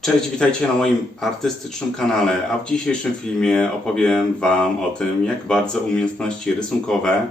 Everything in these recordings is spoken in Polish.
Cześć, witajcie na moim artystycznym kanale, a w dzisiejszym filmie opowiem Wam o tym, jak bardzo umiejętności rysunkowe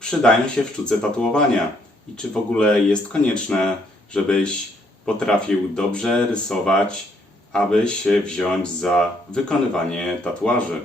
przydają się w sztuce tatuowania i czy w ogóle jest konieczne, żebyś potrafił dobrze rysować, aby się wziąć za wykonywanie tatuaży.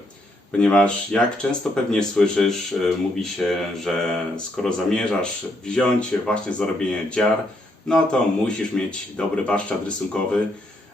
Ponieważ jak często pewnie słyszysz, y, mówi się, że skoro zamierzasz wziąć się właśnie za robienie dziar, no to musisz mieć dobry warsztat rysunkowy,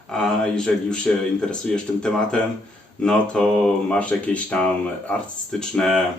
a jeżeli już się interesujesz tym tematem, no to masz jakieś tam artystyczne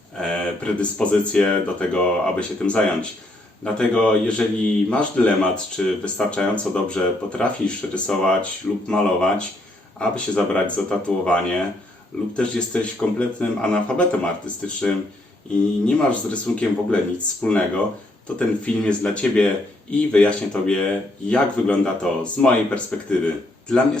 e, predyspozycje do tego, aby się tym zająć. Dlatego, jeżeli masz dylemat, czy wystarczająco dobrze potrafisz rysować lub malować, aby się zabrać za tatuowanie, lub też jesteś kompletnym analfabetem artystycznym i nie masz z rysunkiem w ogóle nic wspólnego, to ten film jest dla Ciebie i wyjaśnię Tobie, jak wygląda to z mojej perspektywy. Dla mnie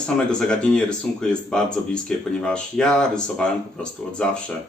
samego zagadnienie rysunku jest bardzo bliskie, ponieważ ja rysowałem po prostu od zawsze.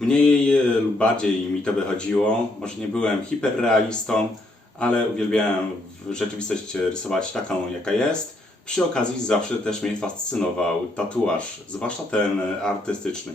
Mniej lub bardziej mi to wychodziło. Może nie byłem hiperrealistą, ale uwielbiałem w rzeczywistości rysować taką, jaka jest. Przy okazji zawsze też mnie fascynował tatuaż, zwłaszcza ten artystyczny.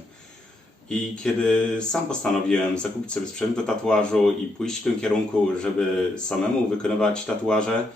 I kiedy sam postanowiłem zakupić sobie sprzęt do tatuażu i pójść w tym kierunku, żeby samemu wykonywać tatuaże,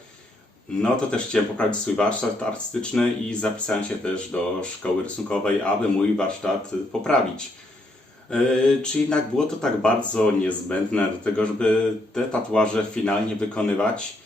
no to też chciałem poprawić swój warsztat artystyczny i zapisałem się też do szkoły rysunkowej, aby mój warsztat poprawić. Yy, Czy jednak było to tak bardzo niezbędne do tego, żeby te tatuaże finalnie wykonywać?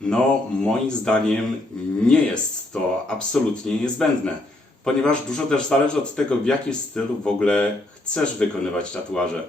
No, moim zdaniem nie jest to absolutnie niezbędne, ponieważ dużo też zależy od tego, w jakim stylu w ogóle chcesz wykonywać tatuaże.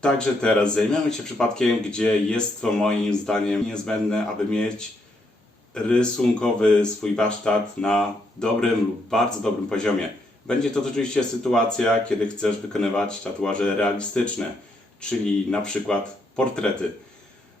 Także teraz zajmiemy się przypadkiem, gdzie jest to moim zdaniem niezbędne, aby mieć rysunkowy swój warsztat na dobrym lub bardzo dobrym poziomie. Będzie to oczywiście sytuacja, kiedy chcesz wykonywać tatuaże realistyczne, czyli na przykład portrety.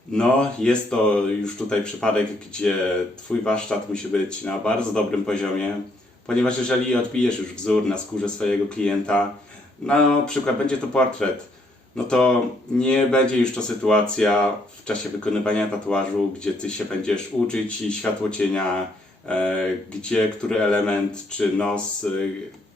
No, jest to już tutaj przypadek, gdzie Twój warsztat musi być na bardzo dobrym poziomie, ponieważ jeżeli odbijesz już wzór na skórze swojego klienta, na przykład będzie to portret, no to nie będzie już to sytuacja w czasie wykonywania tatuażu, gdzie Ty się będziesz uczyć i światło cienia, e, gdzie który element, czy nos, e,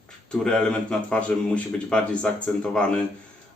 który element na twarzy musi być bardziej zaakcentowany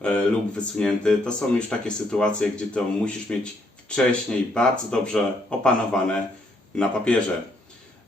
e, lub wysunięty. To są już takie sytuacje, gdzie to musisz mieć wcześniej bardzo dobrze opanowane na papierze.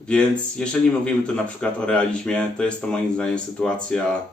Więc jeżeli mówimy tu na przykład o realizmie, to jest to moim zdaniem sytuacja,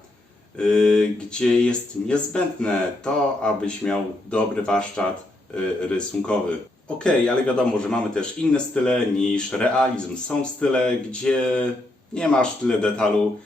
gdzie jest niezbędne to, abyś miał dobry warsztat y, rysunkowy. Okej, ale wiadomo, że mamy też inne style niż realizm. Są style, gdzie nie masz tyle detalu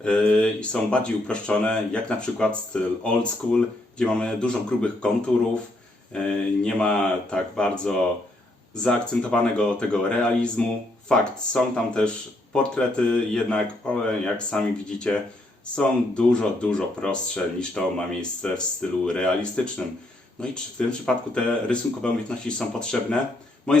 y, i są bardziej uproszczone, jak na przykład styl old school, gdzie mamy dużo grubych konturów, y, nie ma tak bardzo zaakcentowanego tego realizmu. Fakt, są tam też portrety, jednak one, jak sami widzicie, są dużo, dużo prostsze niż to ma miejsce w stylu realistycznym. No i czy w tym przypadku te rysunkowe umiejętności są potrzebne? Moim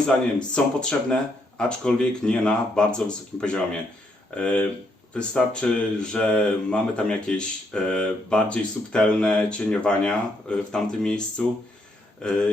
zdaniem są potrzebne, aczkolwiek nie na bardzo wysokim poziomie. E, Wystarczy, że mamy tam jakieś e, bardziej subtelne cieniowania e, w tamtym miejscu,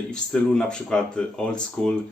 i w stylu na przykład old school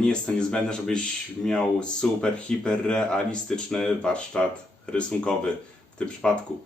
nie jest to niezbędne, żebyś miał super, hiper realistyczny warsztat rysunkowy w tym przypadku.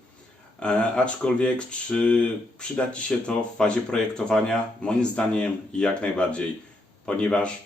E, Aczkolwiek, czy przyda Ci się to w fazie projektowania? Moim zdaniem jak najbardziej, ponieważ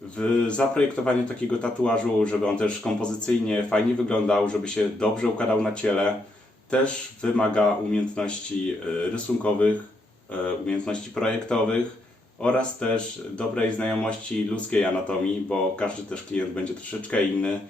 w zaprojektowaniu takiego tatuażu, żeby on też kompozycyjnie fajnie wyglądał, żeby się dobrze układał na ciele, też wymaga umiejętności e, rysunkowych, e, umiejętności projektowych oraz też dobrej znajomości ludzkiej anatomii, bo każdy też klient będzie troszeczkę inny.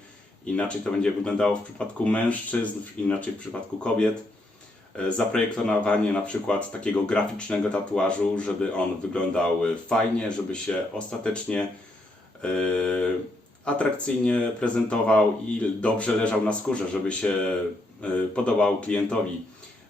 Inaczej to będzie wyglądało w przypadku mężczyzn, inaczej w przypadku kobiet. E, Zaprojektowanie na przykład takiego graficznego tatuażu, żeby on wyglądał e, fajnie, żeby się ostatecznie e, atrakcyjnie prezentował i dobrze leżał na skórze, żeby się e, podobał klientowi.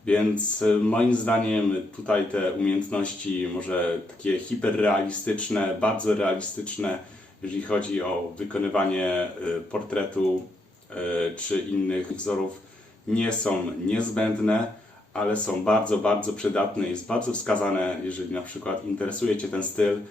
Więc moim zdaniem tutaj te umiejętności, może takie hiperrealistyczne, bardzo realistyczne, jeżeli chodzi o wykonywanie e, portretu e, czy innych wzorów, nie są niezbędne, ale są bardzo, bardzo przydatne. Jest bardzo wskazane, jeżeli na przykład interesuje Cię ten styl,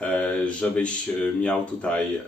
e, żebyś miał tutaj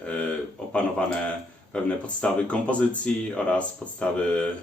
opanowane pewne podstawy kompozycji oraz podstawy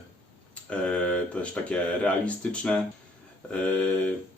też takie realistyczne.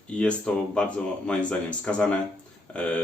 Jest to bardzo moim zdaniem wskazane,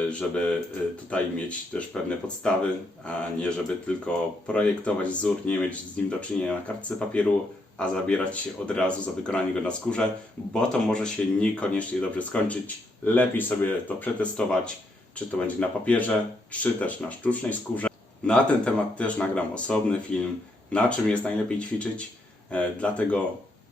żeby e, tutaj mieć też pewne podstawy, a nie żeby tylko projektować wzór, nie mieć z nim do czynienia na kartce papieru, a zabierać się od razu za wykonanie go na skórze, bo to może się niekoniecznie dobrze skończyć. Lepiej sobie to przetestować, czy to będzie na papierze, czy też na sztucznej skórze. Na ten temat też nagram osobny film, na czym jest najlepiej ćwiczyć, e, dlatego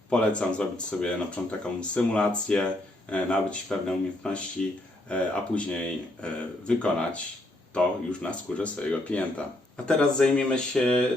polecam zrobić sobie na początku taką symulację, e, nabyć pewne umiejętności, e, a później e, wykonać to już na skórze swojego klienta. A teraz zajmiemy się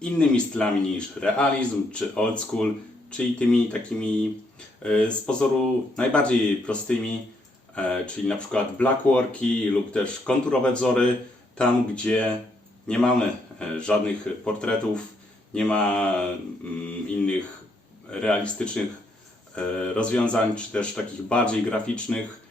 innymi stylami niż realizm czy old school, czyli tymi takimi e, z pozoru najbardziej prostymi, e, czyli na przykład blackworki lub też konturowe wzory, tam gdzie nie mamy e, żadnych portretów, nie ma mm, innych realistycznych e, rozwiązań, czy też takich bardziej graficznych, e,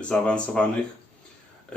zaawansowanych. E,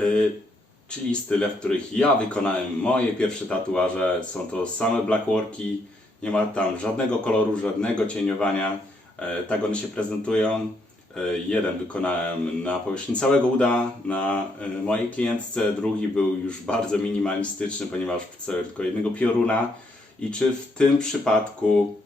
czyli style, w których ja wykonałem moje pierwsze tatuaże. Są to same blackworki, nie ma tam żadnego koloru, żadnego cieniowania. E, Tak one się prezentują. E, Jeden wykonałem na powierzchni całego uda na e, mojej klientce, drugi był już bardzo minimalistyczny, ponieważ przedstawiał tylko jednego pioruna. I czy w tym przypadku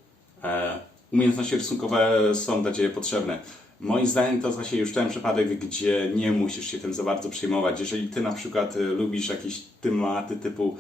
e, umiejętności rysunkowe są dla Ciebie potrzebne? Moim zdaniem to jest właśnie już ten przypadek, gdzie nie musisz się tym za bardzo przejmować. Jeżeli Ty na przykład e, lubisz jakieś tematy typu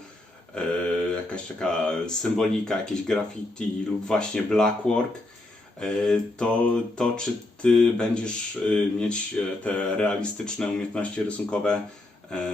e, jakaś taka symbolika, jakieś graffiti lub właśnie blackwork, e, to, to czy Ty będziesz mieć te realistyczne umiejętności rysunkowe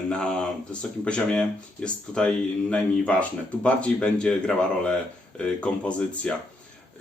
na wysokim poziomie jest tutaj najmniej ważne. Tu bardziej będzie grała rolę kompozycja.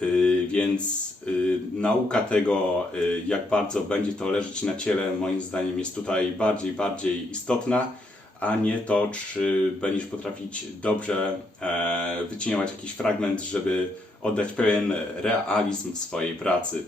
Y, Więc y, nauka tego, y, jak bardzo będzie to leżeć na ciele, moim zdaniem jest tutaj bardziej, bardziej istotna, a nie to, czy będziesz potrafić dobrze e, wycieniować jakiś fragment, żeby oddać pewien realizm swojej pracy.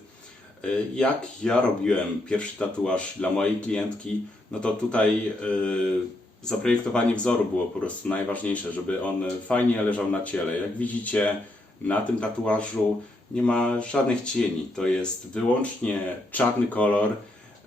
Y, Jak ja robiłem pierwszy tatuaż dla mojej klientki, no to tutaj y, zaprojektowanie wzoru było po prostu najważniejsze, żeby on fajnie leżał na ciele. Jak widzicie, na tym tatuażu nie ma żadnych cieni. To jest wyłącznie czarny kolor.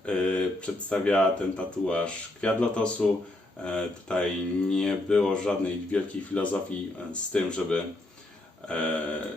Y, Przedstawia ten tatuaż kwiat lotosu. E, Tutaj nie było żadnej wielkiej filozofii e, z tym, żeby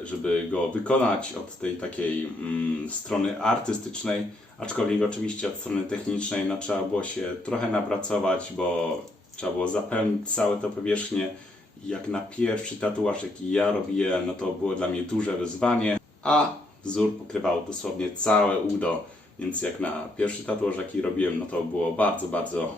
żeby go wykonać od tej takiej mm, strony artystycznej, aczkolwiek oczywiście od strony technicznej no, trzeba było się trochę napracować, bo trzeba było zapełnić całe to powierzchnię. Jak na pierwszy tatuaż, jaki ja robiłem, no to było dla mnie duże wyzwanie, a wzór pokrywał dosłownie całe udo, więc jak na pierwszy tatuaż, jaki robiłem, no to było bardzo, bardzo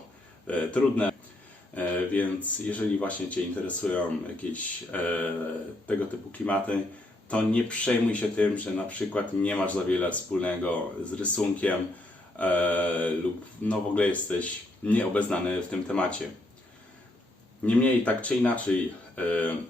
e, trudne. E, Więc jeżeli właśnie Cię interesują jakieś e, tego typu klimaty, to nie przejmuj się tym, że na przykład nie masz za wiele wspólnego z rysunkiem e, lub no w ogóle jesteś nieobeznany w tym temacie. Niemniej, tak czy inaczej, e,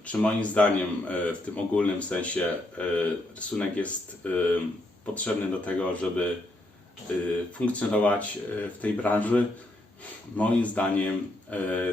czy moim zdaniem e, w tym ogólnym sensie e, rysunek jest potrzebny do tego, żeby funkcjonować w tej branży? Moim zdaniem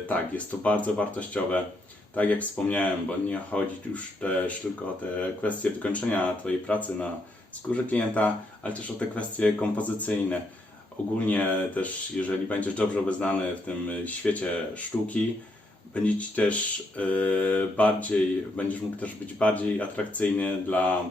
tak, jest to bardzo wartościowe. Tak jak wspomniałem, bo nie chodzi już też tylko o te kwestie wykończenia Twojej pracy na skórze klienta, ale też o te kwestie kompozycyjne. Ogólnie też, jeżeli będziesz dobrze obeznany w tym świecie sztuki, będzie Ci też e, bardziej, będziesz mógł też być bardziej atrakcyjny dla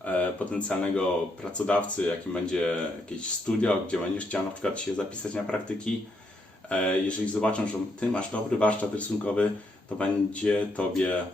e, potencjalnego pracodawcy, jakim będzie jakieś studio, gdzie będziesz chciał na przykład się zapisać na praktyki. E, Jeżeli zobaczą, że Ty masz dobry warsztat rysunkowy, to będzie Tobie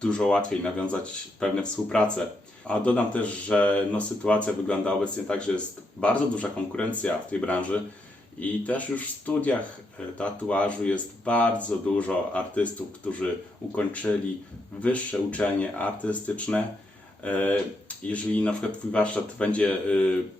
dużo łatwiej nawiązać pewne współpracę. A dodam też, że no, sytuacja wygląda obecnie tak, że jest bardzo duża konkurencja w tej branży i też już w studiach e, tatuażu jest bardzo dużo artystów, którzy ukończyli wyższe uczelnie artystyczne. E, Jeżeli na przykład Twój warsztat będzie e,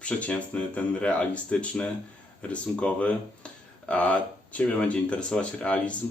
przeciętny, ten realistyczny, rysunkowy, a Ciebie będzie interesować realizm,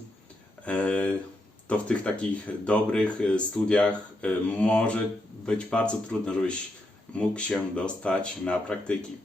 to w tych takich dobrych studiach może być bardzo trudno, żebyś mógł się dostać na praktyki.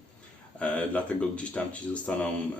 E, dlatego gdzieś tam ci zostaną e,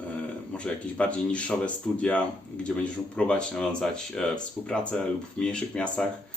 może jakieś bardziej niszowe studia, gdzie będziesz mógł próbować nawiązać e, współpracę lub w mniejszych miastach.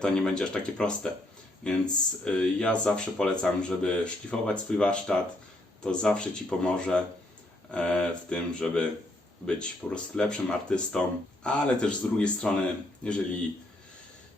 To nie będzie aż takie proste. Więc ja zawsze polecam, żeby szlifować swój warsztat. To zawsze ci pomoże w tym, żeby być po prostu lepszym artystą, ale też z drugiej strony, jeżeli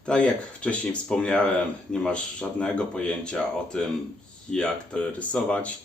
tak jak wcześniej wspomniałem, nie masz żadnego pojęcia o tym, jak to rysować,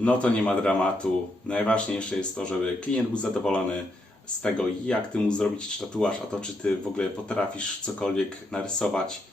no to nie ma dramatu. Najważniejsze jest to, żeby klient był zadowolony z tego, jak ty mu zrobić tatuaż, a to, czy ty w ogóle potrafisz cokolwiek narysować,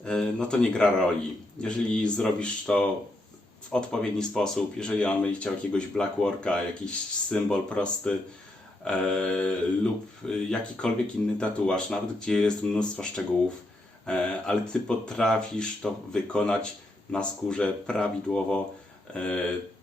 yy, no to nie gra roli. Jeżeli zrobisz to w odpowiedni sposób, jeżeli on będzie chciał jakiegoś blackworka, jakiś symbol prosty, e, lub e, jakikolwiek inny tatuaż, nawet gdzie jest mnóstwo szczegółów, e, ale ty potrafisz to wykonać na skórze prawidłowo, e,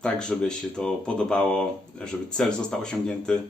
tak żeby się to podobało, żeby cel został osiągnięty,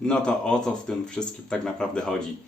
no to o to w tym wszystkim tak naprawdę chodzi.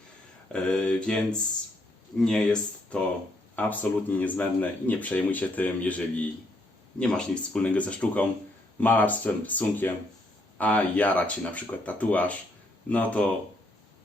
E, Więc nie jest to absolutnie niezbędne i nie przejmuj się tym, jeżeli nie masz nic wspólnego ze sztuką, malarstwem, rysunkiem, a jara cię na przykład tatuaż, no to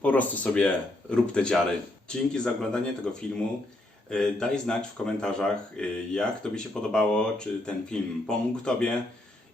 po prostu sobie rób te dziary. Dzięki za oglądanie tego filmu. Y, Daj znać w komentarzach, y, jak Tobie się podobało, czy ten film pomógł Tobie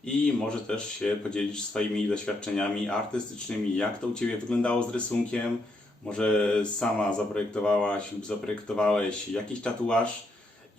i może też się podzielić swoimi doświadczeniami artystycznymi, jak to u Ciebie wyglądało z rysunkiem. Może sama zaprojektowałaś lub zaprojektowałeś jakiś tatuaż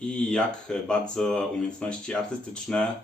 i jak bardzo umiejętności artystyczne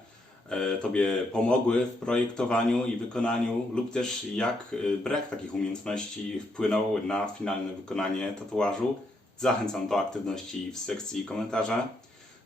e, Tobie pomogły w projektowaniu i wykonaniu, lub też jak e, brak takich umiejętności wpłynął na finalne wykonanie tatuażu. Zachęcam do aktywności w sekcji komentarza.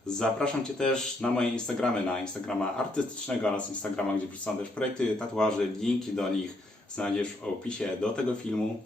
Zapraszam Cię też na moje Instagramy, na Instagrama artystycznego oraz Instagrama, gdzie wrzucam też projekty tatuaży, linki do nich znajdziesz w opisie do tego filmu.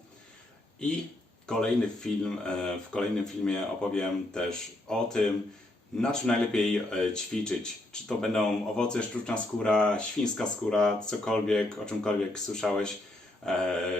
I kolejny film, e, w kolejnym filmie opowiem też o tym, na czym najlepiej e, ćwiczyć. Czy to będą owoce, sztuczna skóra, świńska skóra, cokolwiek, o czymkolwiek słyszałeś,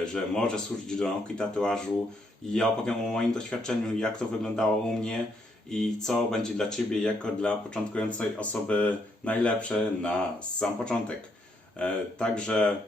że może służyć do nauki tatuażu. Ja opowiem o moim doświadczeniu, jak to wyglądało u mnie i co będzie dla Ciebie jako dla początkującej osoby najlepsze na sam początek. E, Także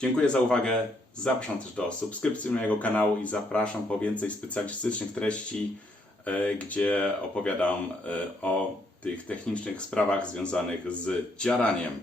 Dziękuję za uwagę. Zapraszam też do subskrypcji mojego kanału i zapraszam po więcej specjalistycznych treści, e, gdzie opowiadam e, o tych technicznych sprawach związanych z dziaraniem.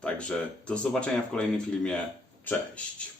Także do zobaczenia w kolejnym filmie. Cześć!